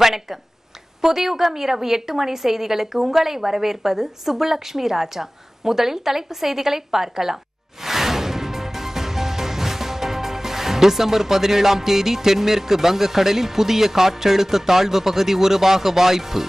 வணக்கம். புதியுகம் இரவு எட்டு மணி செய்திகளுக்கு உங்களை வரவேற்பது சுப்புலட்சுமி ராஜா. முதலில் தலைப்பு செய்திகளை பார்க்கலாம். டிசம்பர் பதினேழாம் தேதி தென்மேற்கு வங்கக்கடலில் புதிய காற்றழுத்த தாழ்வு பகுதி உருவாக வாய்ப்பு.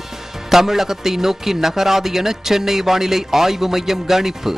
தமிழகத்தை நோக்கி நகராது என சென்னை வானிலை ஆய்வு மையம் கணிப்பு.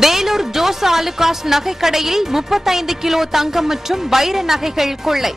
வேலூர் ஜோஸ் ஆலுகாஸ் நகைக்கடையில் முப்பத்தைந்து கிலோ தங்கம் மற்றும் வைர நகைகள் கொள்ளை.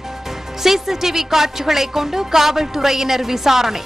சிசிடிவி காட்சிகளை கொண்டு காவல்துறையினர் விசாரணை.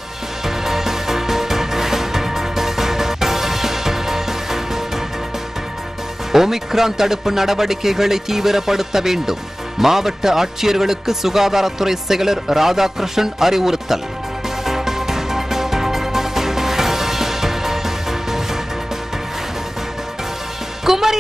ஒமிக்ரான் தடுப்பு நடவடிக்கைகளை தீவிரப்படுத்த வேண்டும். மாவட்ட ஆட்சியர்களுக்கு சுகாதாரத்துறை செயலர் ராதாகிருஷ்ணன் அறிவுறுத்தல்.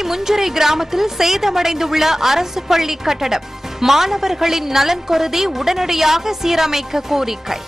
முஞ்சுரை கிராமத்தில் சேதமடைந்துள்ள அரசு பள்ளி கட்டடம். மாணவர்களின் நலன் கருதி உடனடியாக சீரமைக்க கோரிக்கை.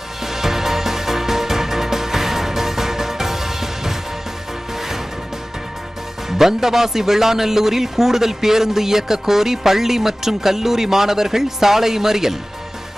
வந்தவாசி விழாநல்லூரில் கூடுதல் பேருந்து இயக்க கோரி பள்ளி மற்றும் கல்லூரி மாணவர்கள் சாலை மறியல்.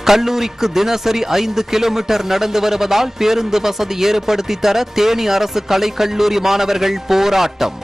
கல்லூரிக்கு தினசரி ஐந்து கிலோமீட்டர் நடந்து வருவதால் பேருந்து வசதி ஏற்படுத்தி தர தேனி அரசு கலை கல்லூரி மாணவர்கள் போராட்டம்.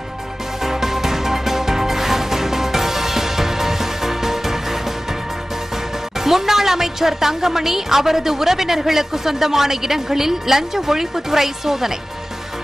அமைச்சர் தங்கமணி அவரது உறவினர்களுக்கு சொந்தமான இடங்களில் லஞ்ச ஒழிப்புத்துறை சோதனை.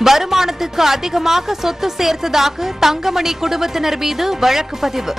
வருமானத்துக்கு அதிகமாக சொத்து சேர்த்ததாக தங்கமணி குடும்பத்தினர் மீது வழக்கு பதிவு.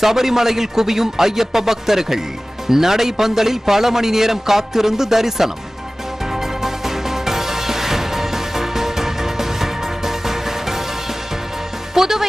சபரிமலையில் குவியும் ஐயப்ப பக்தர்கள். நடைபந்தலில் பல மணி நேரம் காத்திருந்து தரிசனம்.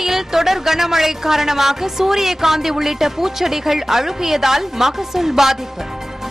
சென்னையில் தொடர் கனமழை காரணமாக சூரியகாந்தி உள்ளிட்ட பூச்செடிகள் அழுகியதால் மகசூல் பாதிப்பு.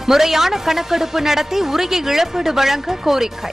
முறையான கணக்கெடுப்பு நடத்தி உரிய இழப்பீடு வழங்க கோரிக்கை.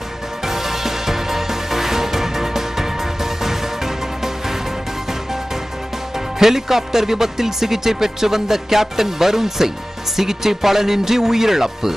ஹெலிகாப்டர் விபத்தில் சிகிச்சை பெற்று வந்த கேப்டன் வருண் சிங். சிகிச்சை பலனின்றி உயிரிழப்பு.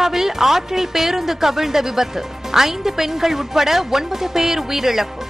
கேரளாவில் ஆற்றில் பேருந்து கவிழ்ந்த விபத்து. ஐந்து பெண்கள் உட்பட ஒன்பது பேர் உயிரிழப்பு.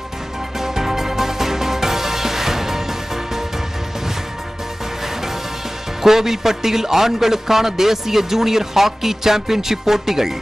கோவில்பட்டியில் ஆண்களுக்கான தேசிய ஜூனியர் ஹாக்கி சாம்பியன்ஷிப் போட்டிகள்.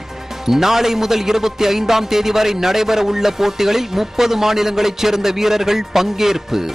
நாளை முதல் இருபத்தி ஐந்தாம் தேதி வரை நடைபெற உள்ள போட்டிகளில் முப்பது மாநிலங்களைச் சேர்ந்த வீரர்கள் பங்கேற்பு.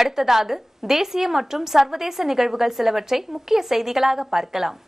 அடுத்ததாக தேசிய மற்றும் சர்வதேச நிகழ்வுகள் சிலவற்றை முக்கிய செய்திகளாக பார்க்கலாம்.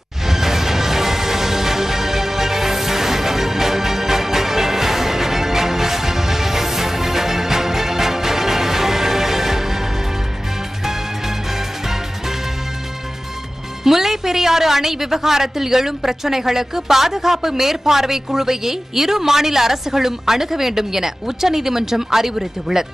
முல்லை பெரியாறு அணை விவகாரத்தில் எழும் பிரச்சினைகளுக்கு பாதுகாப்பு மேற்பார்வை குழுவையே இரு மாநில அரசுகளும் அணுக வேண்டும் என உச்சநீதிமன்றம் அறிவுறுத்தியுள்ளது.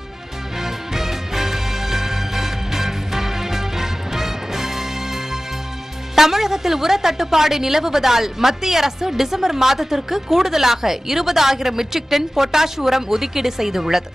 தமிழகத்தில் உர தட்டுப்பாடு நிலவுவதால் மத்திய அரசு டிசம்பர் மாதத்திற்கு கூடுதலாக இருபதாயிரம் மெட்ரிக் டன் பொட்டாஷ் உரம் ஒதுக்கீடு செய்துள்ளது.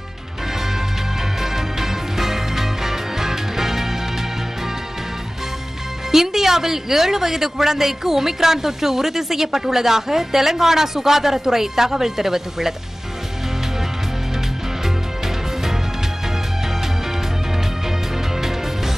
இந்தியாவில் ஏழு வயது குழந்தைக்கு ஒமிக்ரான் தொற்று உறுதி செய்யப்பட்டுள்ளதாக தெலங்கானா சுகாதாரத்துறை தகவல் தெரிவித்துள்ளது.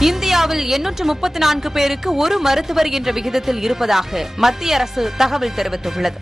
இந்தியாவில் எண்ணூற்று முப்பத்தி நான்கு பேருக்கு ஒரு மருத்துவர் என்ற விகிதத்தில் இருப்பதாக மத்திய அரசு தகவல் தெரிவித்துள்ளது.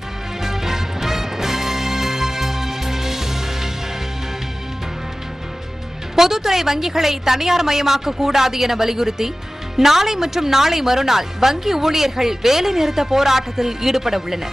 பொதுத்துறை வங்கிகளை தனியார் மயமாக்க கூடாது என வலியுறுத்தி நாளை மற்றும் நாளை மறுநாள் வங்கி ஊழியர்கள் வேலைநிறுத்த போராட்டத்தில் ஈடுபட உள்ளனா்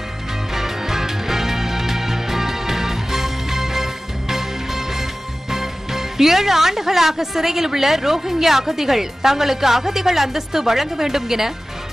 ஏழு ஆண்டுகளாக சிறையில் உள்ள ரோஹிங்கியா அகதிகள் தங்களுக்கு அகதிகள் அந்தஸ்து வழங்க வேண்டும் என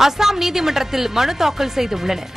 அசாம் நீதிமன்றத்தில் மனு தாக்கல் செய்துள்ளனர்.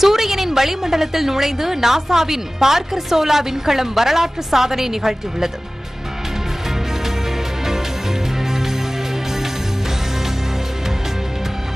சூரியனின் வளிமண்டலத்தில் நுழைந்து நாசாவின் பார்க்கர் சோலா விண்கலம் வரலாற்று சாதனை நிகழ்த்தியுள்ளது.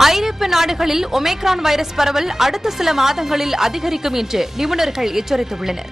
ஐரோப்பிய நாடுகளில் ஒமேக்ரான் வைரஸ் பரவல் அடுத்த சில மாதங்களில் அதிகரிக்கும் என்று நிபுணர்கள் எச்சரித்துள்ளனர்.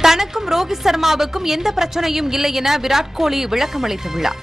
தனக்கும் ரோஹித் சர்மாவுக்கும் எந்த பிரச்சனையும் இல்லை என விராட் கோலி விளக்கம் அளித்துள்ளார்.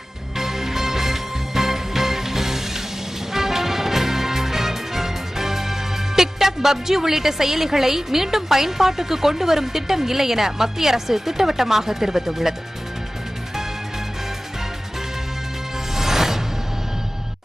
டிக்டாக் பப்ஜி உள்ளிட்ட செயலிகளை மீண்டும் பயன்பாட்டுக்கு கொண்டு வரும் திட்டம் இல்லை என மத்திய அரசு திட்டவட்டமாக தெரிவித்துள்ளது.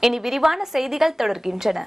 இனி விரிவான செய்திகள் தொடர்கின்றன.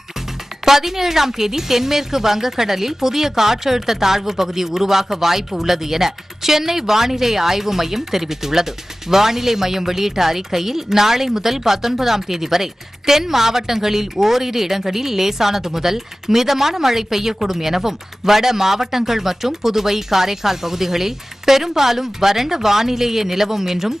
பதினேழாம் தேதி தென்மேற்கு வங்கக்கடலில் புதிய காற்றழுத்த தாழ்வு பகுதி உருவாக வாய்ப்பு உள்ளது என சென்னை வானிலை ஆய்வு மையம் தெரிவித்துள்ளது. வானிலை மையம் வெளியிட்ட அறிக்கையில் நாளை முதல் பத்தொன்பதாம் தேதி வரை தென் மாவட்டங்களில் ஓரிரு இடங்களில் லேசானது முதல் மிதமான மழை பெய்யக்கூடும் எனவும் வட மாவட்டங்கள் மற்றும் புதுவை காரைக்கால் பகுதிகளில் பெரும்பாலும் வறண்ட வானிலையே நிலவும் என்றும்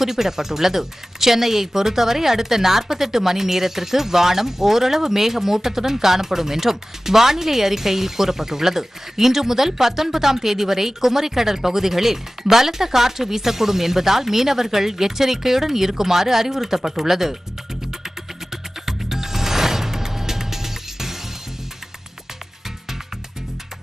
குறிப்பிடப்பட்டுள்ளது. சென்னையை பொறுத்தவரை அடுத்த நாற்பத்தெட்டு மணி நேரத்திற்கு வானம் ஓரளவு மேகமூட்டத்துடன் காணப்படும் என்றும் வானிலை அறிக்கையில் கூறப்பட்டுள்ளது. இன்று முதல் பத்தொன்பதாம் தேதி வரை குமரிக்கடல் பகுதிகளில் பலத்த காற்று வீசக்கூடும் என்பதால் மீனவர்கள் எச்சரிக்கையுடன் இருக்குமாறு அறிவுறுத்தப்பட்டுள்ளது.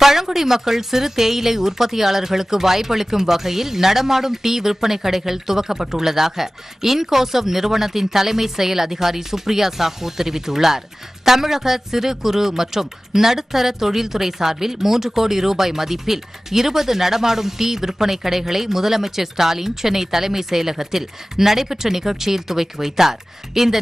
பழங்குடி மக்கள் சிறு தேயிலை உற்பத்தியாளர்களுக்கு வாய்ப்பளிக்கும் வகையில் நடமாடும் டீ விற்பனை கடைகள் துவக்கப்பட்டுள்ளதாக இன்கோசப் நிறுவனத்தின் தலைமை செயல் அதிகாரி சுப்ரியா சாஹூ தெரிவித்துள்ளார். தமிழக சிறு குறு மற்றும் நடுத்தர தொழில்துறை சார்பில் மூன்று கோடி ரூபாய் மதிப்பில் இருபது நடமாடும் டீ விற்பனை கடைகளை முதலமைச்சர் ஸ்டாலின் சென்னை தலைமை செயலகத்தில் நடைபெற்ற நிகழ்ச்சியில் துவக்கி வைத்தார். இந்த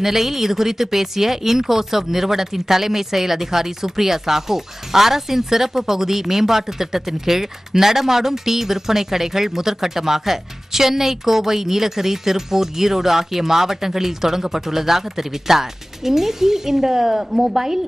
நிலையில் இதுகுறித்து பேசிய இன்கோசப் நிறுவனத்தின் தலைமை செயல் அதிகாரி சுப்ரியா சாஹூ அரசின் சிறப்பு பகுதி மேம்பாட்டு திட்டத்தின் கீழ் நடமாடும் டீ விற்பனை கடைகள் முதற்கட்டமாக சென்னை கோவை நீலகிரி திருப்பூர் ஈரோடு ஆகிய மாவட்டங்களில் தொடங்கப்பட்டுள்ளதாக தெரிவித்தார். இன்னைக்கு இந்த மொபைல்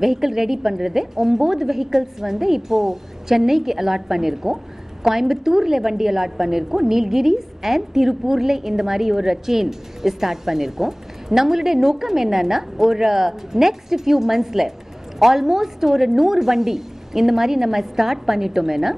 வெஹிக்கிள் ரெடி பண்ணுறது ஒம்பது வெஹிக்கிள்ஸ் வந்து இப்போது சென்னைக்கு அலாட் பண்ணியிருக்கோம் கோயம்புத்தூரில் வண்டி அலாட் பண்ணியிருக்கோம் நீல்கிரிஸ் அண்ட் திருப்பூரில் இந்த மாதிரி ஒரு செயின் ஸ்டார்ட் பண்ணியிருக்கோம் நம்மளுடைய நோக்கம் என்னன்னா ஒரு நெக்ஸ்ட் ஃபியூ மந்த்ஸில் ஆல்மோஸ்ட் ஒரு நூறு வண்டி இந்த மாதிரி நம்ம ஸ்டார்ட் பண்ணிட்டோம்னா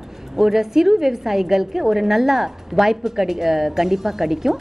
ஒரு சிறு விவசாயிகளுக்கு ஒரு நல்ல வாய்ப்பு கடி கண்டிப்பாக கிடைக்கும்.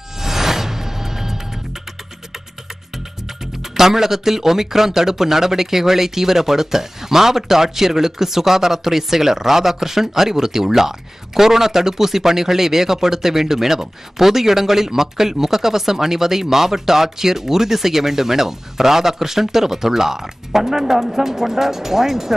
தமிழகத்தில் ஒமிக்ரான் தடுப்பு நடவடிக்கைகளை தீவிரப்படுத்த மாவட்ட ஆட்சியர்களுக்கு சுகாதாரத்துறை செயலர் ராதாகிருஷ்ணன் அறிவுறுத்தியுள்ளார். கொரோனா தடுப்பூசி பணிகளை வேகப்படுத்த வேண்டும் எனவும் பொது இடங்களில் மக்கள் முகக்கவசம் அணிவதை மாவட்ட ஆட்சியர் உறுதி செய்ய வேண்டும் எனவும் ராதாகிருஷ்ணன் தெரிவித்துள்ளார். பன்னெண்டு அம்சம் கொண்ட பாயிண்ட்ஸ்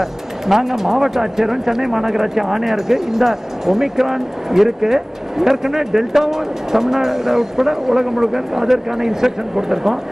நாங்கள் மாவட்ட ஆட்சியரும் சென்னை மாநகராட்சி ஆணையருக்கு இந்த ஒமிக்ரான் இருக்கு. ஏற்கனவே டெல்டாவும் தமிழ்நாடு உட்பட உலகம் முழுக்க அதற்கான இன்ஸ்ட்ரக்ஷன் கொடுத்துருக்கோம்.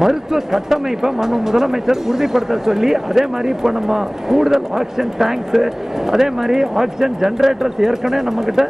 மருத்துவ கட்டமைப்பை மனு முதலமைச்சர் உறுதிப்படுத்த சொல்லி அதே மாதிரி இப்போ நம்ம கூடுதல் ஆக்சிஜன் டேங்க்ஸு அதே மாதிரி ஆக்சிஜன் ஜென்ரேட்டர்ஸ் ஏற்கனவே நம்மக்கிட்ட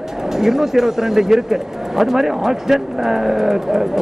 இருநூத்தி இருபத்தி ரெண்டு இருக்கு. அது மாதிரி ஆக்சிஜன்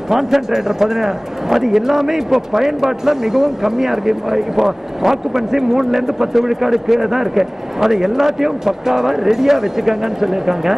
கான்சென்ட்ரேட்டர் பதினேழு அது எல்லாமே இப்போ பயன்பாட்டில் மிகவும் கம்மியாக இருக்கு. இப்போ- இப்போ ஆக்குபன்சி மூணுலேருந்து பத்து விழுக்காடு கீழே தான் இருக்கு. அதை எல்லாத்தையும் பக்காவாக ரெடியாக வச்சுக்கோங்கன்னு சொல்லியிருக்காங்க.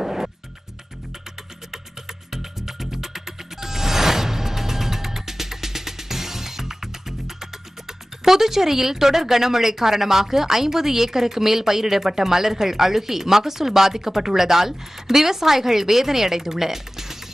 புதுச்சேரியில் தொடர் கனமழை காரணமாக ஐம்பது ஏக்கருக்கு மேல் பயிரிடப்பட்ட மலர்கள் அழுகி மகசூல் பாதிக்கப்பட்டுள்ளதால் விவசாயிகள் வேதனையடைந்துள்ளனர்.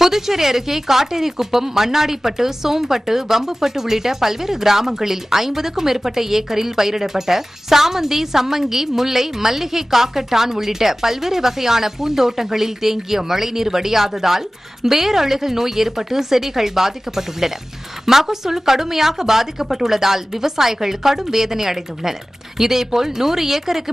புதுச்சேரி அருகே காட்டேரிக்குப்பம் மண்ணாடிப்பட்டு சோம்பட்டு வம்புப்பட்டு உள்ளிட்ட பல்வேறு கிராமங்களில் ஐம்பதுக்கும் மேற்பட்ட ஏக்கரில் பயிரிடப்பட்ட சாமந்தி சம்மங்கி முல்லை மல்லிகை காக்கட்டான் உள்ளிட்ட பல்வேறு வகையான பூந்தோட்டங்களில் தேங்கிய மழைநீர் வடியாததால் வேரழுகல் நோய் ஏற்பட்டு செடிகள் பாதிக்கப்பட்டுள்ளன. மகசூல் கடுமையாக பாதிக்கப்பட்டுள்ளதால் விவசாயிகள் கடும் வேதனை அடைந்துள்ளனர். இதேபோல் நூறு ஏக்கருக்கு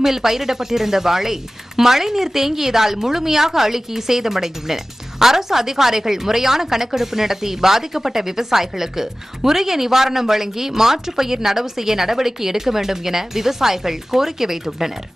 மேல் பயிரிடப்பட்டிருந்த வாழை மழைநீர் தேங்கியதால் முழுமையாக அழுகி சேதமடைந்துள்ளன. அரசு அதிகாரிகள் முறையான கணக்கெடுப்பு நடத்தி பாதிக்கப்பட்ட விவசாயிகளுக்கு உரிய நிவாரணம் வழங்கி மாற்று பயிர் நடவு செய்ய நடவடிக்கை எடுக்க வேண்டும் என விவசாயிகள் கோரிக்கை வைத்துள்ளனர்.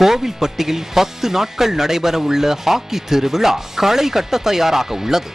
கோவில்பட்டியில் பத்து நாட்கள் நடைபெற உள்ள ஹாக்கி திருவிழா களை கட்ட தயாராக உள்ளது.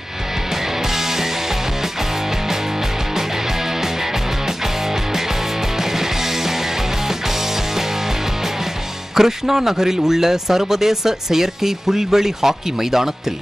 கிருஷ்ணா நகரில் உள்ள சர்வதேச செயற்கை புல்வெளி ஹாக்கி மைதானத்தில்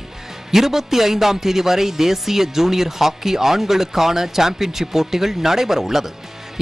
இருபத்தி ஐந்தாம் தேதி வரை தேசிய ஜூனியர் ஹாக்கி ஆண்களுக்கான சாம்பியன்ஷிப் போட்டிகள் நடைபெற உள்ளது.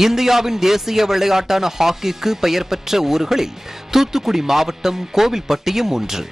இந்தியாவின் தேசிய விளையாட்டான ஹாக்கிக்கு பெயர் பெற்ற ஊர்களில் தூத்துக்குடி மாவட்டம் கோவில்பட்டியும் ஒன்று.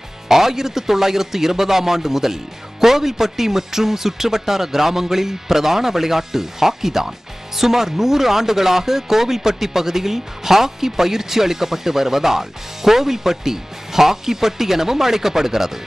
ஆயிரத்து தொள்ளாயிரத்து இருபதாம் ஆண்டு முதல் கோவில்பட்டி மற்றும் சுற்றுவட்டார கிராமங்களில் பிரதான விளையாட்டு ஹாக்கி தான் சுமார் நூறு ஆண்டுகளாக கோவில்பட்டி பகுதியில் ஹாக்கி பயிற்சி அளிக்கப்பட்டு வருவதால் கோவில்பட்டி ஹாக்கி பட்டி எனவும் அழைக்கப்படுகிறது.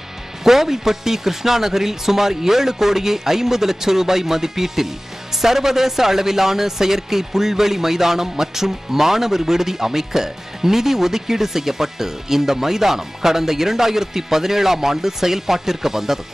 கோவில்பட்டி கிருஷ்ணா நகரில் சுமார் ஏழு கோடியே ஐம்பது லட்சம் ரூபாய் மதிப்பீட்டில் சர்வதேச அளவிலான செயற்கை புல்வெளி மைதானம் மற்றும் மாணவர் விடுதி அமைக்க நிதி ஒதுக்கீடு செய்யப்பட்டு இந்த மைதானம் கடந்த இரண்டாயிரத்தி பதினேழாம் ஆண்டு செயல்பாட்டிற்கு வந்தது.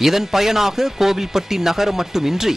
இதன் பயனாக கோவில்பட்டி நகரம் மட்டுமின்றி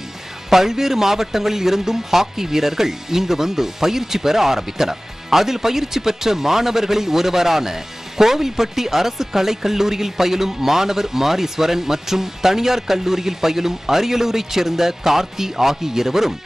பல்வேறு மாவட்டங்களில் இருந்தும் ஹாக்கி வீரர்கள் இங்கு வந்து பயிற்சி பெற ஆரம்பித்தனர். அதில் பயிற்சி பெற்ற மாணவர்களில் ஒருவரான கோவில்பட்டி அரசு கலைக் கல்லூரியில் பயிலும் மாணவர் மாரீஸ்வரன் மற்றும் தனியார் கல்லூரியில் பயிலும் அரியலூரைச் சேர்ந்த கார்த்தி ஆகிய இருவரும்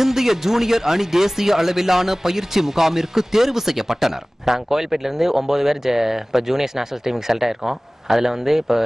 இந்திய ஜூனியர் அணி தேசிய அளவிலான பயிற்சி முகாமிற்கு தேர்வு செய்யப்பட்டனர். நாங்கள் கோயில்பேட்டிலேருந்து ஒம்பது பேர் இப்போ ஜூனியர்ஸ் நேஷனல் டீமுக்கு செலக்ட் ஆயிருக்கோம். அதில் வந்து இப்போ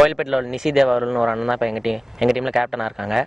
கோயில்பேட்டில் உள்ள நிசி தேவாருல்னு ஒரு அண்ணன் தான் இப்போ எங்கள் டீம் எங்கள் டீமில் கேப்டனாக இருக்காங்க.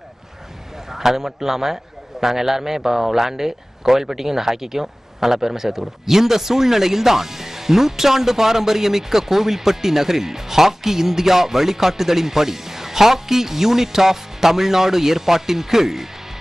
அது மட்டும் இல்லாமல் நாங்கள் எல்லாருமே இப்போ விளாண்டு கோவில்பட்டிக்கும் இந்த ஹாக்கிக்கும் நல்லா பெருமை சேர்த்து கொடுப்போம். இந்த சூழ்நிலையில்தான் நூற்றாண்டு பாரம்பரியமிக்க கோவில்பட்டி நகரில் ஹாக்கி இந்தியா வழிகாட்டுதலின்படி ஹாக்கி யூனிட் ஆஃப் தமிழ்நாடு ஏற்பாட்டின் கீழ்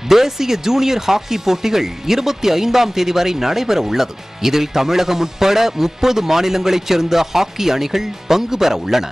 தேசிய ஜூனியர் ஹாக்கி போட்டிகள் இருபத்தி ஐந்தாம் தேதி வரை நடைபெற உள்ளது. இதில் தமிழகம் உட்பட முப்பது மாநிலங்களைச் சேர்ந்த ஹாக்கி அணிகள் பங்கு பெற உள்ளன.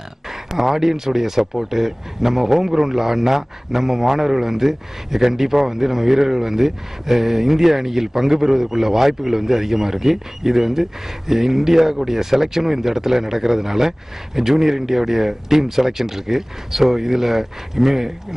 ஆடியன்ஸுடைய சப்போர்ட்டு நம்ம ஹோம் கிரவுண்டில் ஆடினா நம்ம மாணவர்கள் வந்து கண்டிப்பாக வந்து நம்ம வீரர்கள் வந்து இந்திய அணியில் பங்கு பெறுவதற்குள்ள வாய்ப்புகள் வந்து அதிகமாக இருக்குது இது வந்து இந்தியாவுடைய செலெக்ஷனும் இந்த இடத்துல நடக்கிறதுனால ஜூனியர் இந்தியாவுடைய டீம் செலெக்ஷன் இருக்குது ஸோ இதில்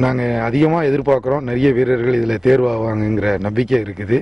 நாங்கள் அதிகமாக எதிர்பார்க்குறோம். நிறைய வீரர்கள் இதில் தேர்வாகுவாங்கங்கிற நம்பிக்கை இருக்குது.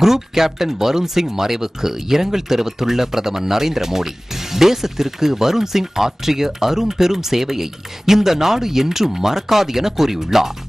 குரூப் கேப்டன் வருண் சிங் மறைவுக்கு இரங்கல் தெரிவித்துள்ள பிரதமர் நரேந்திர மோடி தேசத்திற்கு வருண் சிங் ஆற்றிய அரும் பெரும் சேவையை இந்த நாடு என்றும் மறக்காது என கூறியுள்ளார்.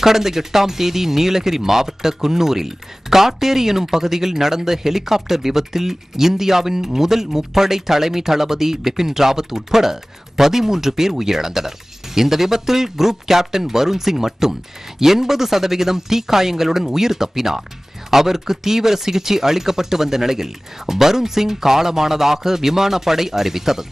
கடந்த எட்டாம் தேதி நீலகிரி மாவட்ட குன்னூரில் காட்டேரி எனும் பகுதியில் நடந்த ஹெலிகாப்டர் விபத்தில் இந்தியாவின் முதல் முப்படை தலைமை தளபதி பிபின் ராவத் உட்பட பதிமூன்று பேர் உயிரிழந்தனர். இந்த விபத்தில் குரூப் கேப்டன் வருண் சிங் மட்டும் எண்பது சதவிகிதம் தீக்காயங்களுடன் உயிர் தப்பினார். அவருக்கு தீவிர சிகிச்சை அளிக்கப்பட்டு வந்த நிலையில் வருண் சிங் காலமானதாக விமானப்படை அறிவித்தது.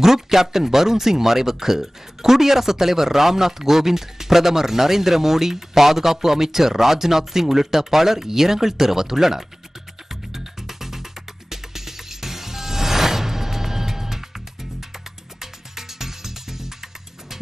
குரூப் கேப்டன் வருண் சிங் மறைவுக்கு குடியரசுத் தலைவர் ராம்நாத் கோவிந்த் பிரதமர் நரேந்திர மோடி பாதுகாப்பு அமைச்சர் ராஜ்நாத் சிங் உள்ளிட்ட பலர் இரங்கல் தெரிவித்துள்ளனர்.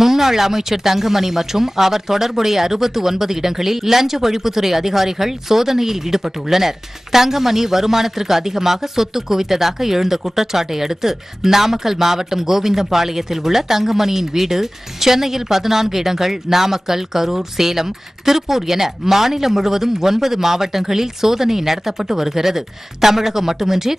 முன்னாள் அமைச்சர் தங்கமணி மற்றும் அவர் தொடர்புடைய அறுபத்து ஒன்பது இடங்களில் லஞ்ச ஒழிப்புத்துறை அதிகாரிகள் சோதனையில் ஈடுபட்டுள்ளனர். தங்கமணி வருமானத்திற்கு அதிகமாக சொத்து குவித்ததாக எழுந்த குற்றச்சாட்டை அடுத்து நாமக்கல் மாவட்டம் கோவிந்தம்பாளையத்தில் உள்ள தங்கமணியின் வீடு சென்னையில் பதினான்கு இடங்கள் நாமக்கல் கரூர் சேலம் திருப்பூர் என மாநிலம் முழுவதும் ஒன்பது மாவட்டங்களில் சோதனை நடத்தப்பட்டு வருகிறது. தமிழகம் மட்டுமின்றி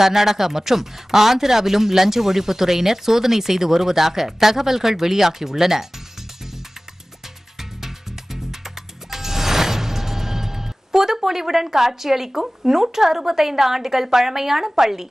கர்நாடகா மற்றும் ஆந்திராவிலும் லஞ்ச ஒழிப்புத்துறையினர் சோதனை செய்து வருவதாக தகவல்கள் வெளியாகியுள்ளன புதுப்பொலிவுடன் காட்சியளிக்கும் நூற்று அறுபத்தைந்து ஆண்டுகள் பழமையான பள்ளி.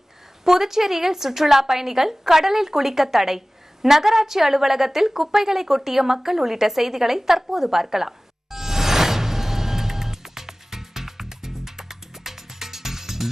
புதுச்சேரியில் சுற்றுலா பயணிகள் கடலில் குளிக்க தடை. நகராட்சி அலுவலகத்தில் குப்பைகளை கொட்டிய மக்கள் உள்ளிட்ட செய்திகளை தற்போது பார்க்கலாம்.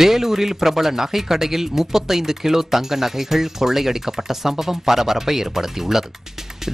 வேலூரில் பிரபல நகை கடையில் முப்பத்தைந்து கிலோ தங்க நகைகள் கொள்ளையடிக்கப்பட்ட சம்பவம் பரபரப்பை ஏற்படுத்தியுள்ளது.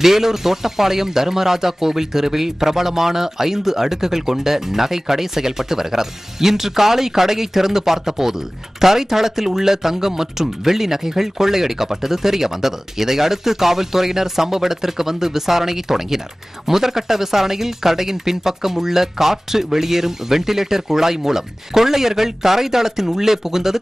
வேலூர் தோட்டப்பாளையம் தர்மராஜா கோவில் தெருவில் பிரபலமான ஐந்து அடுக்குகள் கொண்ட நகை கடை செயல்பட்டு வருகிறது. இன்று காலை கடையை திறந்து பார்த்தபோது தரைத்தளத்தில் உள்ள தங்கம் மற்றும் வெள்ளி நகைகள் கொள்ளையடிக்கப்பட்டது தெரிய வந்தது இதையடுத்து காவல்துறையினர் சம்பவ இடத்திற்கு வந்து விசாரணையை தொடங்கினர். முதற்கட்ட விசாரணையில் கடையின் பின்பக்கம் உள்ள காற்று வெளியேறும் வெண்டிலேட்டர் குழாய் மூலம் கொள்ளையர்கள் தரைத்தளத்தின் உள்ளே புகுந்தது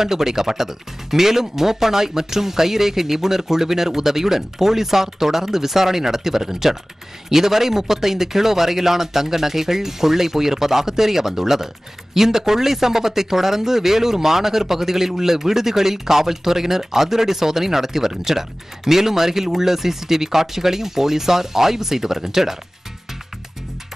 கண்டுபிடிக்கப்பட்டது. மேலும் மோப்பனாய் மற்றும் கைரேகை நிபுணர் குழுவினர் உதவியுடன் போலீசார் தொடர்ந்து விசாரணை நடத்தி வருகின்றனர். இதுவரை முப்பத்தைந்து கிலோ வரையிலான தங்க நகைகள் கொள்ளை போயிருப்பதாக தெரிய வந்துள்ளது இந்த கொள்ளை சம்பவத்தை தொடர்ந்து வேலூர் மாநகர் பகுதிகளில் உள்ள விடுதிகளில் காவல்துறையினர் அதிரடி சோதனை நடத்தி வருகின்றனர். மேலும் அருகில் உள்ள சிசிடிவி காட்சிகளையும் போலீசார் ஆய்வு செய்து வருகின்றனர்.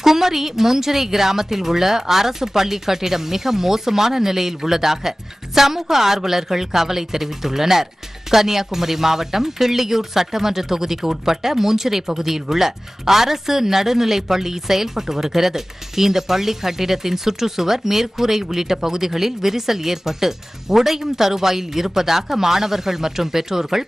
குமரி முஞ்சிரை கிராமத்தில் உள்ள அரசு பள்ளி கட்டிடம் மிக மோசமான நிலையில் உள்ளதாக சமூக ஆர்வலர்கள் கவலை தெரிவித்துள்ளனர். கன்னியாகுமரி மாவட்டம் கிள்ளியூர் சட்டமன்ற தொகுதிக்கு உட்பட்ட முஞ்சிரை பகுதியில் உள்ள அரசு நடுநிலைப் பள்ளி செயல்பட்டு வருகிறது. இந்த பள்ளி கட்டிடத்தின் சுற்றுச்சுவர் மேற்கூரை உள்ளிட்ட பகுதிகளில் விரிசல் ஏற்பட்டு உடையும் தருவாயில் இருப்பதாக மாணவர்கள் மற்றும் பெற்றோர்கள்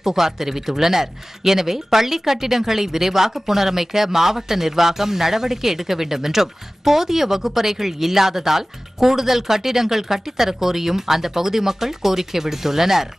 புகார் தெரிவித்துள்ளனர். எனவே பள்ளி கட்டிடங்களை விரைவாக புனரமைக்க மாவட்ட நிர்வாகம் நடவடிக்கை எடுக்க வேண்டும் என்றும் போதிய வகுப்பறைகள் இல்லாததால் கூடுதல் கட்டிடங்கள் கட்டித்தர கோரியும் அந்த பகுதி மக்கள் கோரிக்கை விடுத்துள்ளனர்.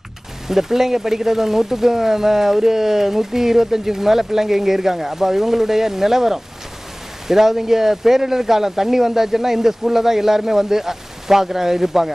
இந்த பிள்ளைங்க படிக்கிறது நூற்றுக்கும் ஒரு நூற்றி இருபத்தஞ்சுக்கு மேலே பிள்ளைங்க இங்கே இருக்காங்க. அப்போ இவங்களுடைய நிலவரம். ஏதாவது இங்கே பேரிடர் காலம் தண்ணி வந்தாச்சுன்னா இந்த ஸ்கூலில் தான் எல்லாருமே வந்து பார்க்குற இருப்பாங்க.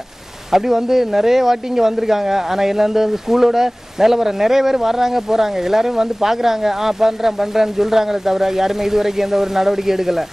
அப்படி வந்து நிறைய வாட்டி இங்கே வந்திருக்காங்க. ஆனால் என்ன இந்த ஸ்கூலோட நிலவரம் நிறைய பேர் வர்றாங்க போகிறாங்க எல்லாரும் வந்து பார்க்குறாங்க ஆ பண்ணுறேன் பண்ணுறேன்னு சொல்கிறாங்களே தவிர யாருமே இது வரைக்கும் எந்த ஒரு நடவடிக்கை எடுக்கலை.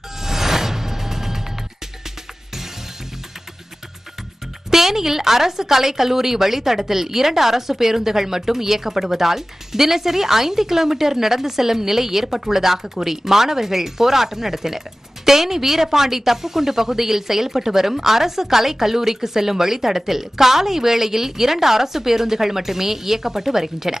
தேனியில் அரசு கலை கல்லூரி வழித்தடத்தில் இரண்டு அரசு பேருந்துகள் மட்டும் இயக்கப்படுவதால் தினசரி ஐந்து கிலோமீட்டர் நடந்து செல்லும் நிலை ஏற்பட்டுள்ளதாக கூறி மாணவர்கள் போராட்டம் நடத்தினர். தேனி வீரபாண்டி தப்புக்குண்டு பகுதியில் செயல்பட்டு வரும் அரசு கலைக் கல்லூரிக்கு செல்லும் வழித்தடத்தில் காலை வேளையில் இரண்டு அரசு பேருந்துகள் மட்டுமே இயக்கப்பட்டு வருகின்றன.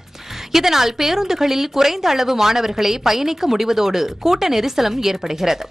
இதனால் பேருந்துகளில் குறைந்த அளவு மாணவர்களே பயணிக்க முடிவதோடு கூட்ட நெரிசலும் ஏற்படுகிறது.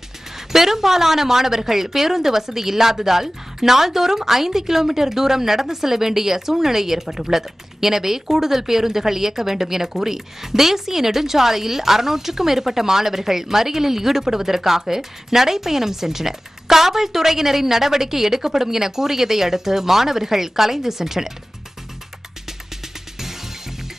பெரும்பாலான மாணவர்கள் பேருந்து வசதி இல்லாததால் நாள்தோறும் ஐந்து கிலோமீட்டர் தூரம் நடந்து செல்ல வேண்டிய சூழ்நிலை ஏற்பட்டுள்ளது. எனவே கூடுதல் பேருந்துகள் இயக்க வேண்டும் என கூறி தேசிய நெடுஞ்சாலையில் அறுநூற்றுக்கும் மேற்பட்ட மாணவர்கள் மறியலில் ஈடுபடுவதற்காக நடைப்பயணம் சென்றனர். காவல்துறையினரின் நடவடிக்கை எடுக்கப்படும் என கூறியதை அடுத்து மாணவர்கள் கலைந்து சென்றனர்.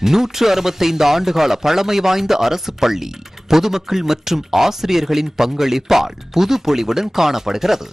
நூற்று அறுபத்தைந்து ஆண்டுகால பழமை வாய்ந்த அரசு பள்ளி. பொதுமக்கள் மற்றும் ஆசிரியர்களின் பங்களிப்பால் புது பொலிவுடன் காணப்படுகிறது.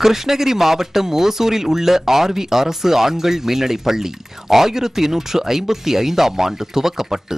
கிருஷ்ணகிரி மாவட்டம் ஓசூரில் உள்ள ஆர்வி அரசு ஆண்கள் மேல்நிலைப் பள்ளி ஆயிரத்தி எண்ணூற்று ஐம்பத்தி ஐந்தாம் ஆண்டு துவக்கப்பட்டு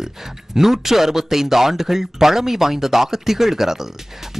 நூற்று அறுபத்தைந்து ஆண்டுகள் பழமை வாய்ந்ததாக திகழ்கிறது.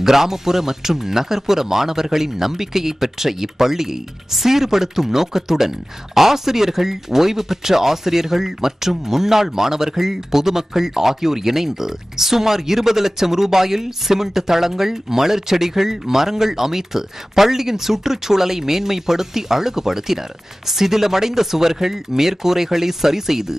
கிராமப்புற மற்றும் நகர்ப்புற மாணவர்களின் நம்பிக்கையை பெற்ற இப்பள்ளியை சீர்படுத்தும் நோக்கத்துடன் ஆசிரியர்கள் ஓய்வு பெற்ற ஆசிரியர்கள் மற்றும் முன்னாள் மாணவர்கள் பொதுமக்கள் ஆகியோர் இணைந்து சுமார் இருபது லட்சம் ரூபாயில் சிமெண்ட் தளங்கள் மலர் செடிகள் மரங்கள் அமைத்து பள்ளியின் சுற்றுச்சூழலை மேன்மைப்படுத்தி அழகுபடுத்தினர். சிதிலமடைந்த சுவர்கள் மேற்கூரைகளை சரி செய்து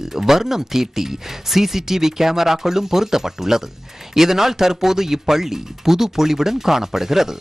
வர்ணம் தீட்டி சிசிடிவி கேமராக்களும் பொருத்தப்பட்டுள்ளது. இதனால் தற்போது இப்பள்ளி புது பொலிவுடன் காணப்படுகிறது.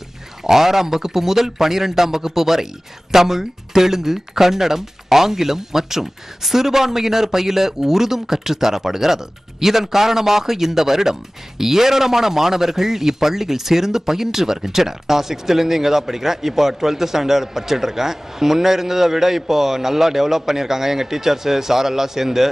ஆறாம் வகுப்பு முதல் பனிரெண்டாம் வகுப்பு வரை தமிழ் தெலுங்கு கன்னடம் ஆங்கிலம் மற்றும் சிறுபான்மையினர் பயில உருதும் கற்றுத்தரப்படுகிறது இதன் காரணமாக இந்த வருடம் ஏராளமான மாணவர்கள் இப்பள்ளியில் சேர்ந்து பயின்று வருகின்றனர். நான் சிக்ஸ்த்லேருந்து இங்கே தான் படிக்கிறேன். இப்போ டுவெல்த் டுவெல்த்து ஸ்டாண்டர்ட் படிச்சுட்டு இருக்கேன் முன்னே இருந்ததை விட இப்போ நல்லா டெவலப் பண்ணியிருக்காங்க. எங்கள் டீச்சர்ஸு சார் எல்லாம் சேர்ந்து.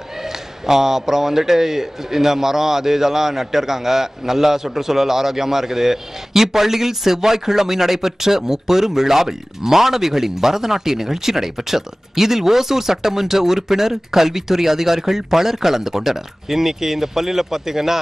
அப்புறம் வந்துட்டு இந்த மரம் அது இதெல்லாம் நட்டிருக்காங்க. நல்லா சுற்றுச்சூழல் ஆரோக்கியமாக இருக்குது. இப்பள்ளியில் செவ்வாய்க்கிழமை நடைபெற்ற முப்பெரும் விழாவில் மாணவிகளின் பரதநாட்டிய நிகழ்ச்சி நடைபெற்றது. இதில் ஓசூர் சட்டமன்ற உறுப்பினர் கல்வித்துறை அதிகாரிகள் பலர் கலந்து கொண்டனர். இன்னைக்கு இந்த பள்ளியில் பார்த்தீங்கன்னா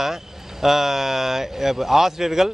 ஆசிரியர்கள்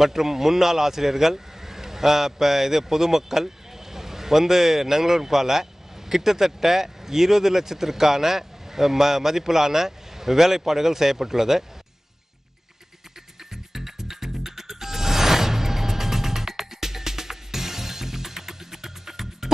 மற்றும் முன்னாள் ஆசிரியர்கள் இப்போ இது பொதுமக்கள் வந்து நங்களூர்பால கிட்டத்தட்ட இருபது லட்சத்திற்கான ம மதிப்பிலான வேலைப்பாடுகள் செய்யப்பட்டுள்ளது.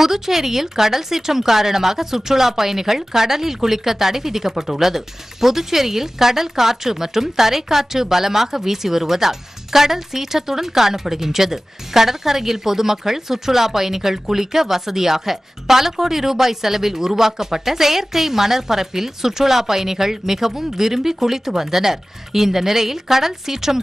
புதுச்சேரியில் கடல் சீற்றம் காரணமாக சுற்றுலா பயணிகள் கடலில் குளிக்க தடை விதிக்கப்பட்டுள்ளது. புதுச்சேரியில் கடல் காற்று மற்றும் தரைக்காற்று பலமாக வீசி வருவதால் கடல் சீற்றத்துடன் காணப்படுகின்றது. கடற்கரையில் பொதுமக்கள் சுற்றுலா பயணிகள் குளிக்க வசதியாக பல கோடி ரூபாய் செலவில் உருவாக்கப்பட்ட செயற்கை மணற்பரப்பில் சுற்றுலா பயணிகள் மிகவும் விரும்பி குளித்து வந்தனர். இந்த நிலையில் கடல் சீற்றம்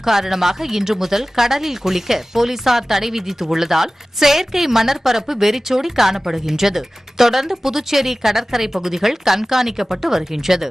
காரணமாக இன்று முதல் கடலில் குளிக்க போலீசார் தடை விதித்துள்ளதால் செயற்கை மணற்பரப்பு வெறிச்சோடி காணப்படுகின்றது. தொடர்ந்து புதுச்சேரி கடற்கரை பகுதிகள் கண்காணிக்கப்பட்டு வருகின்றது.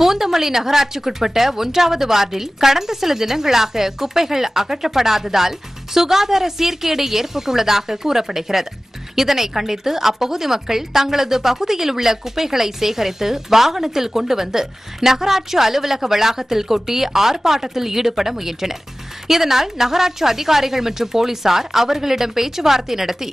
பூந்தமல்லி நகராட்சிக்குட்பட்ட ஒன்றாவது வார்டில் கடந்த சில தினங்களாக குப்பைகள் அகற்றப்படாததால் சுகாதார சீர்கேடு ஏற்பட்டுள்ளதாக கூறப்படுகிறது. இதனை கண்டித்து அப்பகுதி மக்கள் தங்களது பகுதியில் உள்ள குப்பைகளை சேகரித்து வாகனத்தில் கொண்டு வந்து நகராட்சி அலுவலக வளாகத்தில் கொட்டி ஆர்ப்பாட்டத்தில் ஈடுபட முயன்றனர். இதனால் நகராட்சி அதிகாரிகள் மற்றும் போலீசார் அவர்களிடம் பேச்சுவார்த்தை நடத்தி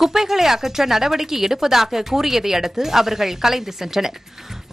குப்பைகளை அகற்ற நடவடிக்கை எடுப்பதாக கூறியதை அடுத்து அவர்கள் கலைந்து சென்றனர்.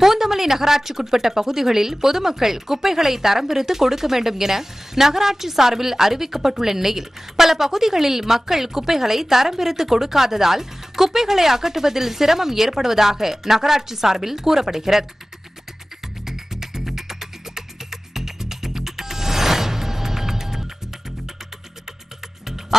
பூந்தமல்லி நகராட்சிக்குட்பட்ட பகுதிகளில் பொதுமக்கள் குப்பைகளை தரம் பிரித்து கொடுக்க வேண்டும் என நகராட்சி சார்பில் அறிவிக்கப்பட்டுள்ள நிலையில் பல பகுதிகளில் மக்கள் குப்பைகளை தரம் பிரித்து கொடுக்காததால் குப்பைகளை அகற்றுவதில் சிரமம் ஏற்படுவதாக நகராட்சி சார்பில் கூறப்படுகிறது.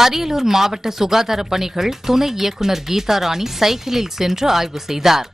அரியலூர் மாவட்ட சுகாதார பணிகள் துணை இயக்குநர் கீதா ராணி சைக்கிளில் சென்று ஆய்வு செய்தார்.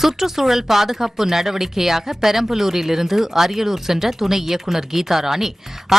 சுற்றுச்சூழல் பாதுகாப்பு நடவடிக்கையாக பெரம்பலூரிலிருந்து அரியலூர் சென்ற துணை இயக்குநர் கீதா ராணி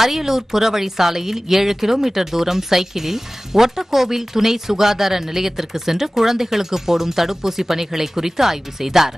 அரியலூர் புறவழி சாலையில் ஏழு கிலோமீட்டர் தூரம் சைக்கிளில் ஒட்டக்கோவில் துணை சுகாதார நிலையத்திற்கு சென்று குழந்தைகளுக்கு போடும் தடுப்பூசி பணிகளை குறித்து ஆய்வு செய்தார்.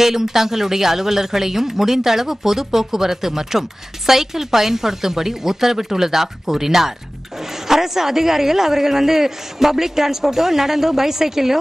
மேலும் தங்களுடைய அலுவலர்களையும் முடிந்த அளவு பொது போக்குவரத்து மற்றும் சைக்கிள் பயன்படுத்தும்படி உத்தரவிட்டுள்ளதாக கூறினார். அரசு அதிகாரிகள் அவர்கள் வந்து பப்ளிக் டிரான்ஸ்போர்ட்டோ நடந்தோ பைசைக்கிளோ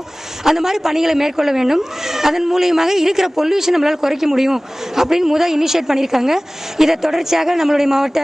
அந்த மாதிரி பணிகளை மேற்கொள்ள வேண்டும். அதன் மூலம் மூலியமாக இருக்கிற பொல்யூஷன் நம்மளால் குறைக்க முடியும் அப்படின்னு முதல் இனிஷியேட் பண்ணியிருக்காங்க. இதை தொடர்ச்சியாக நம்மளுடைய மாவட்ட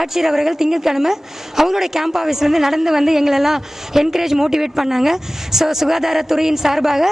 ஆட்சியர் அவர்கள் திங்கட்கிழமை அவங்களுடைய கேம்ப் ஆஃபீஸ்லேருந்து நடந்து வந்து எங்களெல்லாம் என்கரேஜ் மோட்டிவேட் பண்ணாங்க. ஸோ சுகாதாரத்துறையின் சார்பாக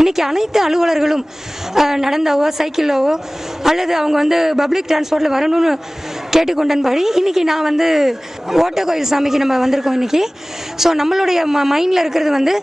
இன்னைக்கு அனைத்து அலுவலர்களும் நடந்தாவோ சைக்கிளோவோ அல்லது அவங்க வந்து பப்ளிக் டிரான்ஸ்போர்ட்டில் வரணும்னு கேட்டுக்கொண்டன்படி இன்றைக்கி நான் வந்து ஓட்டக்கோயில் சாமிக்கு நம்ம வந்திருக்கோம் இன்னைக்கு. ஸோ நம்மளுடைய மைண்டில் இருக்கிறது வந்து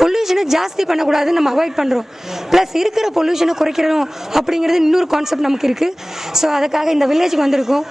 பொல்யூஷனை ஜாஸ்தி பண்ணக்கூடாதுன்னு நம்ம அவாய்ட் பண்ணுறோம் ப்ளஸ் இருக்கிற பொல்யூஷனை குறைக்கிறோம் அப்படிங்கிறது இன்னொரு கான்செப்ட் நமக்கு இருக்குது ஸோ அதுக்காக இந்த வில்லேஜுக்கு வந்திருக்கோம்.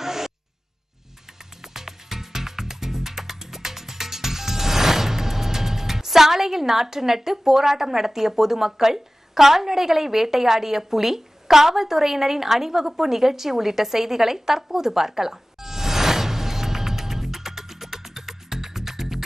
சாலையில் நாற்று நட்டு போராட்டம் நடத்திய பொதுமக்கள் கால்நடைகளை வேட்டையாடிய புலி காவல்துறையினரின் அணிவகுப்பு நிகழ்ச்சி உள்ளிட்ட செய்திகளை தற்போது பார்க்கலாம்.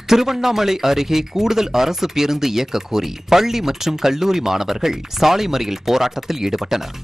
திருவண்ணாமலை அருகே கூடுதல் அரசு பேருந்து இயக்க கோரி பள்ளி மற்றும் கல்லூரி மாணவர்கள் சாலை மறியல் போராட்டத்தில் ஈடுபட்டனர்.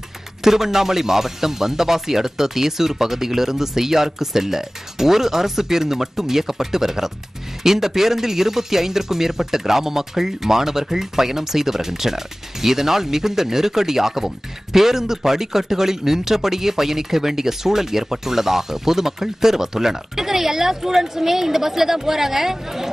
திருவண்ணாமலை மாவட்டம் வந்தவாசி அடுத்த தேசூர் பகுதியிலிருந்து செய்யாருக்கு செல்ல ஒரு அரசு பேருந்து மட்டும் இயக்கப்பட்டு வருகிறது. இந்த பேருந்தில் இருபத்தி ஐந்திற்கும் மேற்பட்ட கிராம மக்கள் மாணவர்கள் பயணம் செய்து வருகின்றனர். இதனால் மிகுந்த நெருக்கடியாகவும் பேருந்து படிக்கட்டுகளில் நின்றபடியே பயணிக்க வேண்டிய சூழல் ஏற்பட்டுள்ளதாக பொதுமக்கள் தெரிவித்துள்ளனர். இருக்கிற எல்லா ஸ்டூடெண்ட்ஸுமே இந்த பஸ்ல தான் போறாங்க.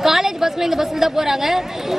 காலேஜ் பஸ்ல இந்த பஸ்ல தான் போறாங்க.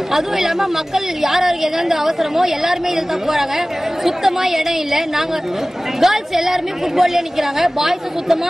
அதுவும் இல்லாம மக்கள் யார் யாருக்கு எதாவது அவசரமோ எல்லாருமே இதில் தான் போறாங்க. சுத்தமா இடம் இல்ல. நாங்க கேர்ள்ஸ் எல்லாருமே ஃபுட்பால்லே நிக்கிறாங்க. பாய்ஸ் சுத்தமா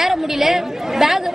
ஏற முடியல. பேக்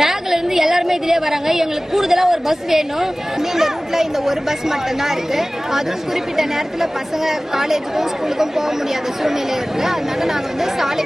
பேக்ல இருந்து எல்லாருமே இதுலயே வராங்க. எங்களுக்கு கூடுதலா ஒரு பஸ் வேணும். இந்த ரூட்ல இந்த ஒரு பஸ் மட்டும்தான் இருக்கு. அதுவும் குறிப்பிட்ட நேரத்துல பசங்க காலேஜுக்கும் ஸ்கூலுக்கும் போக முடியாத சூழ்நிலை இருக்கு. அதனால நாங்க வந்து சாலை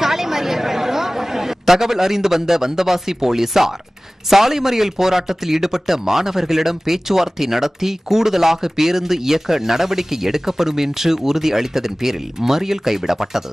சாலை மறியல் பண்றோம். தகவல் அறிந்து வந்த வந்தவாசி போலீசார் சாலை மறியல் போராட்டத்தில் ஈடுபட்ட மாணவர்களிடம் பேச்சுவார்த்தை நடத்தி கூடுதலாக பேருந்து இயக்க நடவடிக்கை எடுக்கப்படும் என்று உறுதி அளித்ததன் பேரில் மறியல் கைவிடப்பட்டது.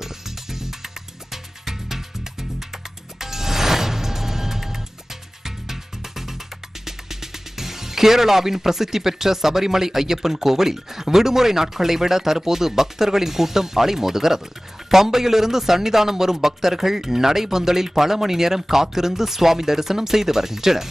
கேரளாவின் பிரசித்தி பெற்ற சபரிமலை ஐயப்பன் கோவிலில் விடுமுறை நாட்களை விட தற்போது பக்தர்களின் கூட்டம் அலைமோதுகிறது. பம்பையிலிருந்து சன்னிதானம் வரும் பக்தர்கள் நடைபந்தலில் பல மணி நேரம் காத்திருந்து சுவாமி தரிசனம் செய்து வருகின்றனர்.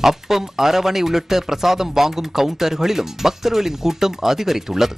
அப்பம் அரவணை உள்ளிட்ட பிரசாதம் வாங்கும் கவுண்டர்களிலும் பக்தர்களின் கூட்டம் அதிகரித்துள்ளது.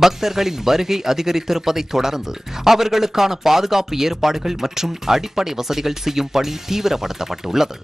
பக்தர்களின் வருகை அதிகரித்திருப்பதைத் தொடர்ந்து அவர்களுக்கான பாதுகாப்பு ஏற்பாடுகள் மற்றும் அடிப்படை வசதிகள் செய்யும் பணி தீவிரப்படுத்தப்பட்டுள்ளது.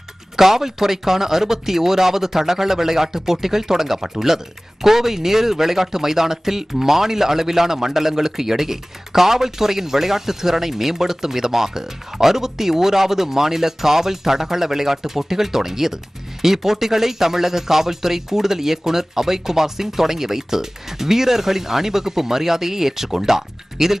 காவல்துறைக்கான அறுபத்தி ஓராவது தடகள விளையாட்டுப் போட்டிகள் தொடங்கப்பட்டுள்ளது. கோவை நேரு விளையாட்டு மைதானத்தில் மாநில அளவிலான மண்டலங்களுக்கு இடையே காவல்துறையின் விளையாட்டு திறனை மேம்படுத்தும் விதமாக அறுபத்தி ஓராவது மாநில காவல் தடகள விளையாட்டுப் போட்டிகள் தொடங்கியது. இப்போட்டிகளை தமிழக காவல்துறை கூடுதல் இயக்குநர் அபய்குமார் சிங் தொடங்கி வைத்து வீரர்களின் அணிவகுப்பு மரியாதையை ஏற்றுக்கொண்டார். இதில்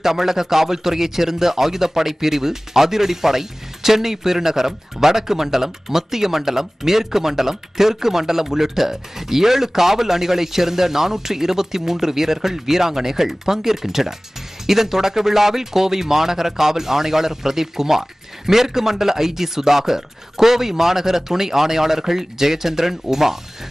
தமிழக காவல்துறையைச் சேர்ந்த ஆயுதப்படை பிரிவு அதிரடிப்படை சென்னை பெருநகரம் வடக்கு மண்டலம் மத்திய மண்டலம் மேற்கு மண்டலம் தெற்கு மண்டலம் உள்ளிட்ட ஏழு காவல் அணிகளைச் சேர்ந்த நானூற்று இருபத்தி மூன்று வீரர்கள் வீராங்கனைகள் பங்கேற்கின்றனர். இதன் தொடக்க விழாவில் கோவை மாநகர காவல் ஆணையாளர் பிரதீப் குமார் மேற்கு மண்டல ஐஜி சுதாகர் கோவை மாநகர துணை ஆணையாளர்கள் ஜெயச்சந்திரன் உமா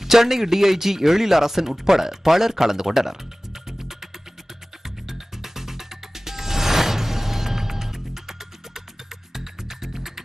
சென்னை டிஐஜி எழிலரசன் உட்பட பலர் கலந்து கொண்டனர்.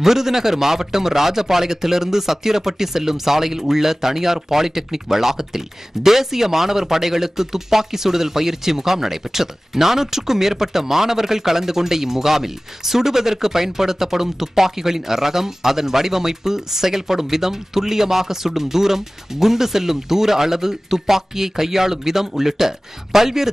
விருதுநகர் மாவட்டம் ராஜபாளையத்திலிருந்து சத்திரப்பட்டி செல்லும் சாலையில் உள்ள தனியார் பாலிடெக்னிக் வளாகத்தில் தேசிய மாணவர் படைகளுக்கு துப்பாக்கி சுடுதல் பயிற்சி முகாம் நடைபெற்றது. நானூற்றுக்கும் மேற்பட்ட மாணவர்கள் கலந்து கொண்ட இம்முகாமில் சுடுவதற்கு பயன்படுத்தப்படும் துப்பாக்கிகளின் ரகம் அதன் வடிவமைப்பு செயல்படும் விதம் துல்லியமாக சுடும் தூரம் குண்டு செல்லும் தூர அளவு துப்பாக்கியை கையாளும் விதம் உள்ளிட்ட பல்வேறு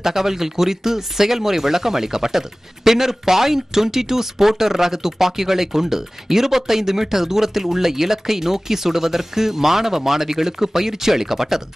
தகவல்கள் குறித்து செயல்முறை விளக்கம் அளிக்கப்பட்டது. பின்னர் பாயிண்ட் டுவெண்டி டூ ஸ்போட்டர் ரக துப்பாக்கிகளை கொண்டு இருபத்தைந்து மீட்டர் தூரத்தில் உள்ள இலக்கை நோக்கி சுடுவதற்கு மாணவ மாணவிகளுக்கு பயிற்சி அளிக்கப்பட்டது.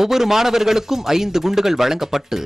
ஒவ்வொரு மாணவர்களுக்கும் ஐந்து குண்டுகள் வழங்கப்பட்டு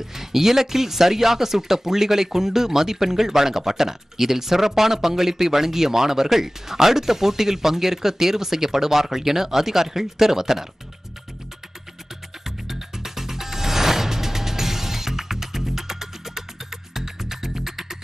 இலக்கில் சரியாக சுட்ட புள்ளிகளை கொண்டு மதிப்பெண்கள் வழங்கப்பட்டன. இதில் சிறப்பான பங்களிப்பை வழங்கிய மாணவர்கள் அடுத்த போட்டியில் பங்கேற்க தேர்வு செய்யப்படுவார்கள் என அதிகாரிகள் தெரிவித்தனர்.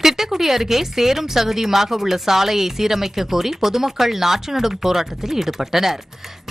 திட்டக்குடி அருகே சேரும் சகதியுமாக உள்ள சாலையை சீரமைக்க கோரி பொதுமக்கள் நாற்று நடும் போராட்டத்தில் ஈடுபட்டனர்.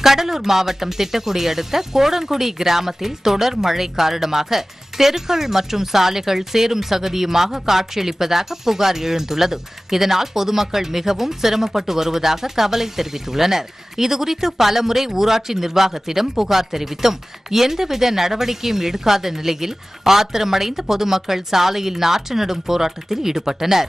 கடலூர் மாவட்டம் திட்டக்குடி அடுத்த கோடன்குடி கிராமத்தில் தொடர் மழை காரணமாக தெருக்கள் மற்றும் சாலைகள் சேரும் சகதியுமாக காட்சியளிப்பதாக புகார் எழுந்துள்ளது. இதனால் பொதுமக்கள் மிகவும் சிரமப்பட்டு வருவதாக கவலை தெரிவித்துள்ளனர். இதுகுறித்து பலமுறை ஊராட்சி நிர்வாகத்திடம் புகார் தெரிவித்தும் எந்தவித நடவடிக்கையும் எடுக்காத நிலையில் ஆத்திரமடைந்த பொதுமக்கள் சாலையில் நாற்று நடும் போராட்டத்தில் ஈடுபட்டனர்.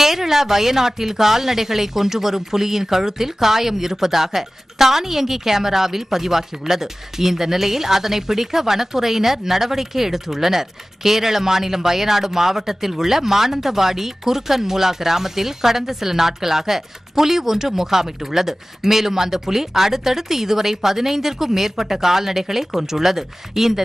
கேரளா வயநாட்டில் கால்நடைகளை கொன்று வரும் புலியின் கழுத்தில் காயம் இருப்பதாக தானியங்கி கேமராவில் பதிவாகியுள்ளது. இந்த நிலையில் அதனை பிடிக்க வனத்துறையினர் நடவடிக்கை எடுத்துள்ளனர். கேரள மாநிலம் வயநாடு மாவட்டத்தில் உள்ள மானந்தவாடி குறுக்கன் மூலா கிராமத்தில் கடந்த சில நாட்களாக புலி ஒன்று முகாமிட்டுள்ளது. மேலும் அந்த புலி அடுத்தடுத்து இதுவரை பதினைந்திற்கும் மேற்பட்ட கால்நடைகளை கொன்றுள்ளது. இந்த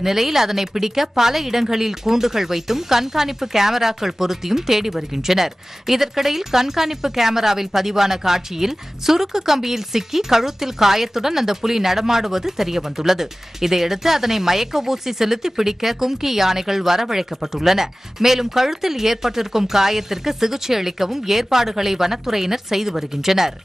நிலையில் அதனை பிடிக்க பல இடங்களில் கூண்டுகள் வைத்தும் கண்காணிப்பு கேமராக்கள் பொருத்தியும் தேடி வருகின்றனர். இதற்கிடையில் கண்காணிப்பு கேமராவில் பதிவான காட்சியில் சுருக்கு கம்பியில் சிக்கி கழுத்தில் காயத்துடன் அந்த புலி நடமாடுவது தெரியவந்துள்ளது. இதையடுத்து அதனை மயக்க ஊசி செலுத்தி பிடிக்க கும்கி யானைகள் வரவழைக்கப்பட்டுள்ளன. மேலும் கழுத்தில் ஏற்பட்டிருக்கும் காயத்திற்கு சிகிச்சை அளிக்கவும் ஏற்பாடுகளை வனத்துறையினர் செய்து வருகின்றனர்.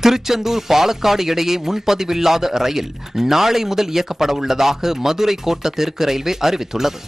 திருச்செந்தூர் பாலக்காடு இடையே முன்பதிவில்லாத ரயில் நாளை முதல் இயக்கப்பட உள்ளதாக மதுரை கோட்ட தெற்கு ரயில்வே அறிவித்துள்ளது.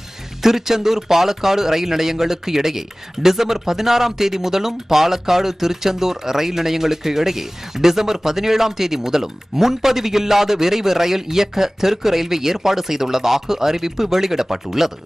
திருச்செந்தூர் பாலக்காடு ரயில் நிலையங்களுக்கு இடையே டிசம்பர் பதினாறாம் தேதி முதலும் பாலக்காடு திருச்செந்தூர் ரயில் நிலையங்களுக்கு இடையே டிசம்பர் பதினேழாம் தேதி முதலும் முன்பதிவு இல்லாத விரைவு ரயில் இயக்க தெற்கு ரயில்வே ஏற்பாடு செய்துள்ளதாக அறிவிப்பு வெளியிடப்பட்டுள்ளது.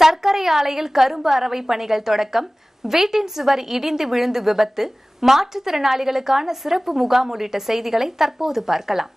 சர்க்கரை ஆலையில் கரும்பு அறவை பணிகள் தொடக்கம். வீட்டின் சுவர் இடிந்து விழுந்து விபத்து. மாற்றுத்திறனாளிகளுக்கான சிறப்பு முகாம் உள்ளிட்ட செய்திகளை தற்போது பார்க்கலாம்.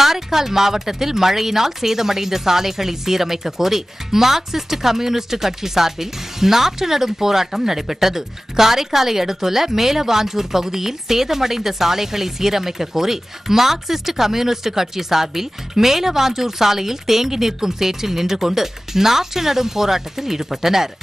காரைக்கால் மாவட்டத்தில் மழையினால் சேதமடைந்த சாலைகளை சீரமைக்க கோரி மார்க்சிஸ்ட் கம்யூனிஸ்ட் கட்சி சார்பில் நாற்று நடும் போராட்டம் நடைபெற்றது. காரைக்காலை அடுத்துள்ள மேலவாஞ்சூர் பகுதியில் சேதமடைந்த சாலைகளை சீரமைக்க கோரி மார்க்சிஸ்ட் கம்யூனிஸ்ட் கட்சி சார்பில் மேலவாஞ்சூர் சாலையில் தேங்கி நிற்கும் சேற்றில் நின்று கொண்டு நாற்று நடும் போராட்டத்தில் ஈடுபட்டனர்.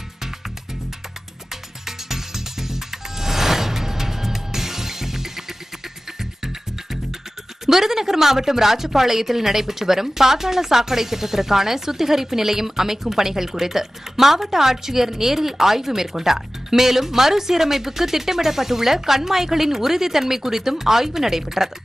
விருதுநகர் மாவட்டம் ராஜபாளையத்தில் நடைபெற்று வரும் பாதாள சாக்கடை திட்டத்திற்கான சுத்திகரிப்பு நிலையம் அமைக்கும் பணிகள் குறித்து மாவட்ட ஆட்சியர் நேரில் ஆய்வு மேற்கொண்டார். மேலும் மறுசீரமைப்புக்கு திட்டமிடப்பட்டுள்ள கண்மாய்களின் உறுதித்தன்மை குறித்தும் ஆய்வு நடைபெற்றது.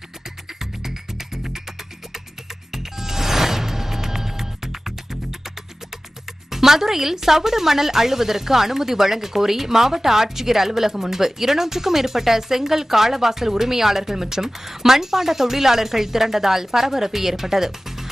மதுரையில் சவுடு மணல் அள்ளுவதற்கு அனுமதி வழங்க கோரி மாவட்ட ஆட்சியர் அலுவலகம் முன்பு இருநூற்றுக்கும் மேற்பட்ட செங்கல் காலவாசல் உரிமையாளர்கள் மற்றும் மண்பாண்ட தொழிலாளர்கள் திரண்டதால் பரபரப்பு ஏற்பட்டது.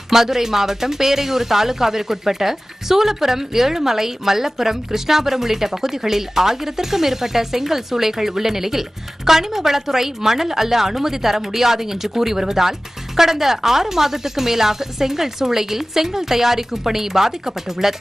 மதுரை மாவட்டம் பேரையூர் தாலுகாவிற்குட்பட்ட சூலப்புரம் ஏழுமலை மல்லப்புரம் கிருஷ்ணாபுரம் உள்ளிட்ட பகுதிகளில் ஆயிரத்திற்கும் மேற்பட்ட செங்கல் சூளைகள் உள்ள நிலையில் கனிம வளத்துறை மணல் அல்ல அனுமதி தர முடியாது என்று கூறி வருவதால் கடந்த ஆறு மாதத்துக்கு மேலாக செங்கல் சூளையில் செங்கல் தயாரிக்கும் பணி பாதிக்கப்பட்டுள்ளது.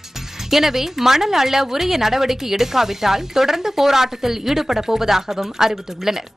எனவே மணல் அள்ள உரிய நடவடிக்கை எடுக்காவிட்டால் தொடர்ந்து போராட்டத்தில் ஈடுபட போவதாகவும் அறிவித்துள்ளனர்.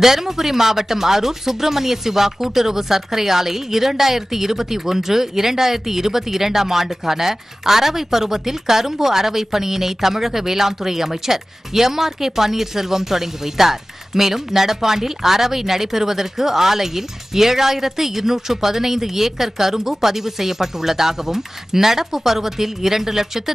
தருமபுரி மாவட்டம் அரூர் சுப்பிரமணிய சிவா கூட்டுறவு சர்க்கரை ஆலையில் இரண்டாயிரத்தி இருபத்தி ஒன்று இரண்டாயிரத்தி இருபத்தி இரண்டாம் ஆண்டுக்கான அறவை பருவத்தில் கரும்பு அறவை பணியினை தமிழக வேளாண்துறை அமைச்சர் எம் ஆர் கே பன்னீர்செல்வம் தொடங்கி வைத்தார். மேலும் நடப்பாண்டில் அறவை நடைபெறுவதற்கு ஆலையில் ஏழாயிரத்து இருநூற்று பதினைந்து ஏக்கர் கரும்பு பதிவு செய்யப்பட்டுள்ளதாகவும் நடப்பு பருவத்தில் இரண்டு லட்சத்து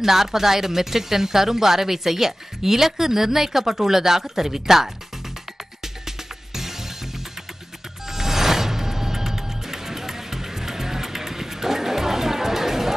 நாற்பதாயிரம் மெட்ரிக் டன் கரும்பு அறவை செய்ய இலக்கு நிர்ணயிக்கப்பட்டுள்ளதாக தெரிவித்தார்.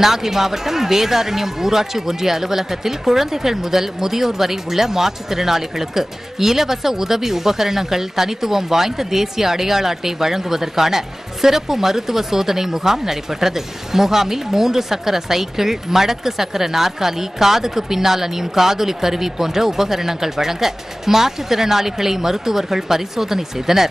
நாகை மாவட்டம் வேதாரண்யம் ஊராட்சி ஒன்றிய அலுவலகத்தில் குழந்தைகள் முதல் முதியோர் வரை உள்ள மாற்றுத்திறனாளிகளுக்கு இலவச உதவி உபகரணங்கள் தனித்துவம் வாய்ந்த தேசிய அடையாள அட்டை வழங்குவதற்கான சிறப்பு மருத்துவ சோதனை முகாம் நடைபெற்றது. முகாமில் மூன்று சக்கர சைக்கிள் மடக்கு சக்கர நாற்காலி காதுக்கு பின்னால் அணியும் காதொலி கருவி போன்ற உபகரணங்கள் வழங்க மாற்றுத்திறனாளிகளை மருத்துவர்கள் பரிசோதனை செய்தனர்.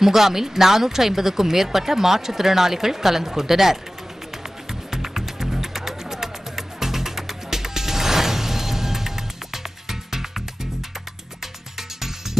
முகாமில் நானூற்று ஐம்பதுக்கும் மேற்பட்ட மாற்றுத்திறனாளிகள் கலந்து கொண்டனர்.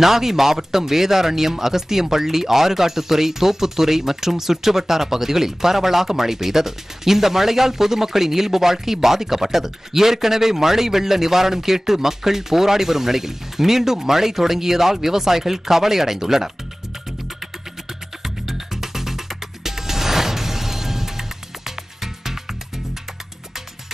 நாகை மாவட்டம் வேதாரண்யம் அகஸ்தியம்பள்ளி ஆறுகாட்டுத்துறை தோப்புத்துறை மற்றும் சுற்றுவட்டார பகுதிகளில் பரவலாக மழை பெய்தது. இந்த மழையால் பொதுமக்களின் இயல்பு வாழ்க்கை பாதிக்கப்பட்டது. ஏற்கனவே மழை வெள்ள நிவாரணம் கேட்டு மக்கள் போராடி வரும் நிலையில் மீண்டும் மழை தொடங்கியதால் விவசாயிகள் கவலையடைந்துள்ளனர்.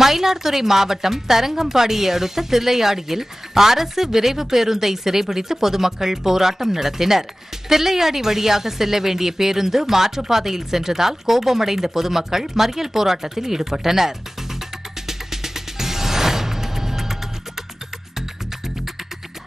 மயிலாடுதுறை மாவட்டம் தரங்கம்பாடியை அடுத்த தில்லையாடியில் அரசு விரைவு பேருந்தை சிறைபிடித்து பொதுமக்கள் போராட்டம் நடத்தினர். தில்லையாடி வழியாக செல்ல வேண்டிய பேருந்து மாற்றுப்பாதையில் சென்றதால் கோபமடைந்த பொதுமக்கள் மறியல் போராட்டத்தில் ஈடுபட்டனர்.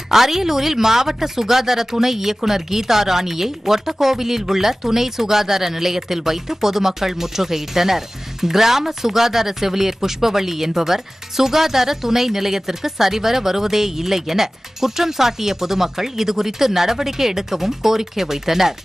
அரியலூரில் மாவட்ட சுகாதார துணை இயக்குநர் கீதா ராணியை ஒட்டக்கோவிலில் உள்ள துணை சுகாதார நிலையத்தில் வைத்து பொதுமக்கள் முற்றுகையிட்டனர். கிராம சுகாதார செவிலியர் புஷ்பவள்ளி என்பவர் சுகாதார துணை நிலையத்திற்கு சரிவர வருவதே இல்லை என குற்றம் சாட்டிய பொதுமக்கள் இதுகுறித்து நடவடிக்கை எடுக்கவும் கோரிக்கை வைத்தனர்.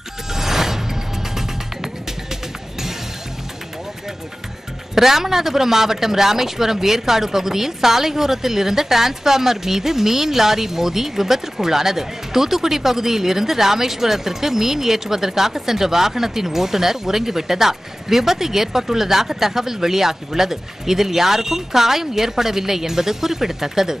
ராமநாதபுரம் மாவட்டம் ராமேஸ்வரம் வேர்காடு பகுதியில் சாலையோரத்தில் இருந்த டிரான்ஸ்பார்மர் மீது மீன் லாரி மோதி விபத்திற்குள்ளானது. தூத்துக்குடி பகுதியில் இருந்து ராமேஸ்வரத்திற்கு மீன் ஏற்றுவதற்காக சென்ற வாகனத்தின் ஓட்டுநர் உறங்கிவிட்டதால் விபத்து ஏற்பட்டுள்ளதாக தகவல் வெளியாகியுள்ளது. இதில் யாருக்கும் காயம் ஏற்படவில்லை என்பது குறிப்பிடத்தக்கது.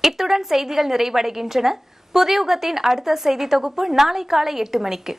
இத்துடன் செய்திகள் நிறைவடைகின்றன. புதியுகத்தின் அடுத்த செய்தி தொகுப்பு நாளை காலை எட்டு மணிக்கு.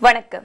வணக்கம்.